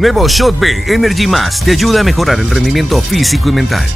Nuevo Shot B Energy Más te ayuda a mejorar el rendimiento físico y mental.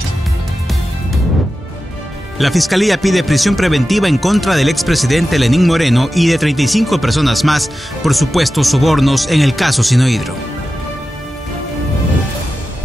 La Fiscalía pide prisión preventiva en contra del expresidente Lenín Moreno y de 35 personas más por supuestos sobornos en el caso Sinohidro.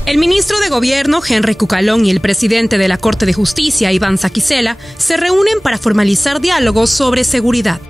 El ministro de Gobierno, Henry Cucalón, y el presidente de la Corte de Justicia, Iván Saquicela, se reúnen para formalizar diálogos sobre seguridad.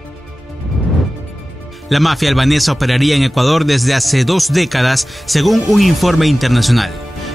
La mafia albanesa operaría en Ecuador desde hace dos décadas, según un informe internacional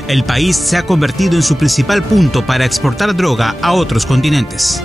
el país se ha convertido en su principal punto para exportar droga a otros continentes.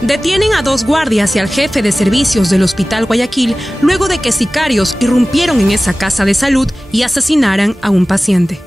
Detienen a dos guardias y al jefe de servicios del Hospital Guayaquil luego de que sicarios irrumpieron en esa casa de salud y asesinaran a un paciente.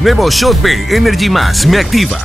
Nuevo Shot B Energy Más me activa.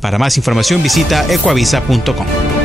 Para más información visita ecoavisa.com.